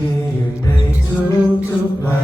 มีอยู่ในทุกๆวั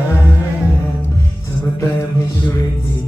นเธอมาเติมให้ชีวิตที่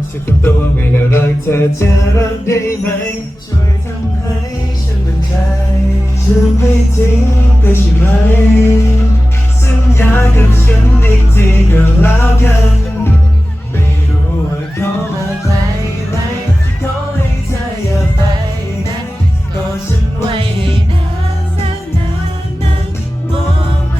บางวันฉันทำตัวไม่น่ารักเธอจะรับได้ไหม ช่วยทำให้ฉันมั่นใจจะไม่ทิ้งไปใช่ไหม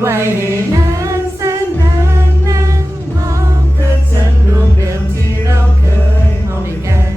ไว้ให้นานแสนนานนานมองพระจันทร์ดวงเดิมที่เราเคยมองด้วยกัน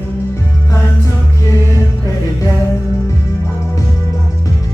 ผ่านทุกคืนไปด้วยกัน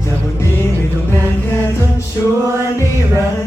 จากวันนี้ไม่ต้องนานแค่จนชั่วนิรันดร์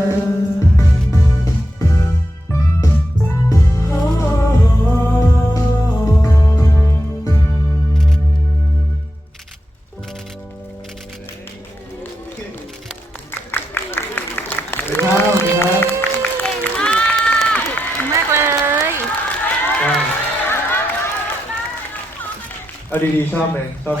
เอาดีๆชอบไหมชอบไหม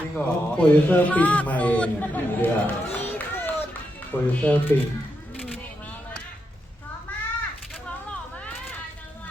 จริงเหรอโปรดิวเซอร์ปิงใหม่เนี่ยโปรดิวเซอร์ปิง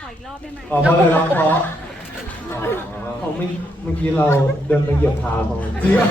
ขออีกรอบได้ไหมออกมาเลยร้องเพราะเขาไม่เมื่อกี้เราเดินไปเหยียบเท้าเขาจริงเหรอ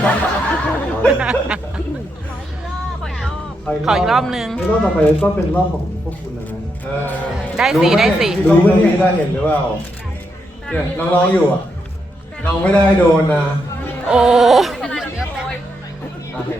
ขออีกรอบขออีกรอบนึงรอบต่อไปก็เป็นรอบของพวกคุณนะเออได้สิได้สิรู้ไหมนี่ได้เห็นหรือเปล่าเนี่ยเราร้องอยู่อะ เราไม่ได้โดนนะโอ้โอเค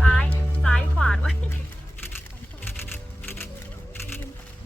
ซ้ายซ้ายขวาด้วย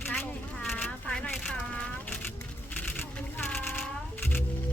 ซ้ายหน่อยค่ะซ้ายหน่อยค่ะขอบคุณค่ะ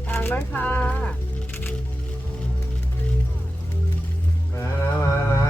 ทางนั้นค่ะมานะมานะ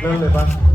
เริ่มเลยปะ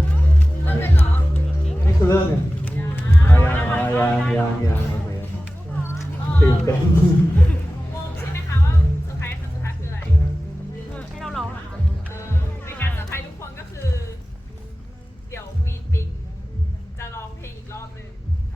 นี่คือเรื่องเนี่ยยังยังยังยังตื่นเต้นใช่ไหมคะว่าเซอร์ไพรส์ครั้งสุดท้ายคืออะไรให้เราร้องเหรอคะเป็นการเซอร์ไพรส์ทุกคนก็คือ เดี๋ยวมีนปิงจะร้องเพลงอีกรอบหนึง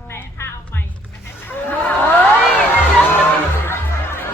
แต่ถ้าเอาไมค์จะให้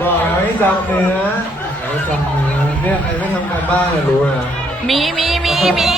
บอกแล้วให้จำเนื้อแล้จำเนื้อเนี่ยใครไม่ทำการบ้านเนี่ยรู้นะมีมีมีมี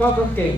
ก็ก็เก่ง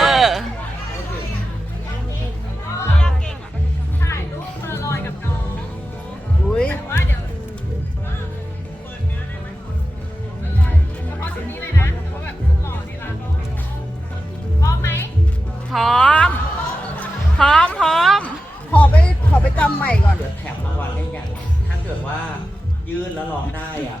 ยื่นแล้วร้องได้อะ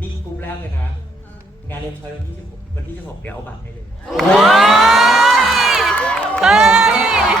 นี่กรุ๊ปแรกเลยนะ งานเรียนชอยวันที่16วันที่16เดี๋ยวเอาบัตรให้เลยว้ายเฮ้ย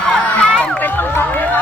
ปลา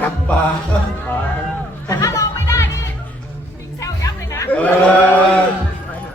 ครับปลาครับปลาแต่ถ้าร้องไม่ได้นี่ปิงแซวยับเลยนะ เออ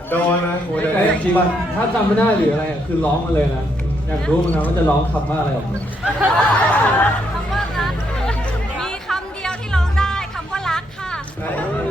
โดนนะกูจะได้จริงถ้าจำไม่ได้หรืออะไรอะคือร้องมาเลยนะ อยากรู้เหมือนกันว่าจะร้องคำว่าอะไรออกมา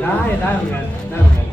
ได้ได้เหมือนกันได้เหมือนกัน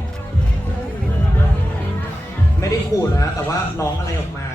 ไม่ได้ขู่นะ แต่ว่าร้องอะไรออกมา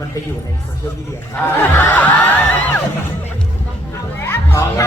มันไปอยู่ในโซเชียลมีเดียร้องไง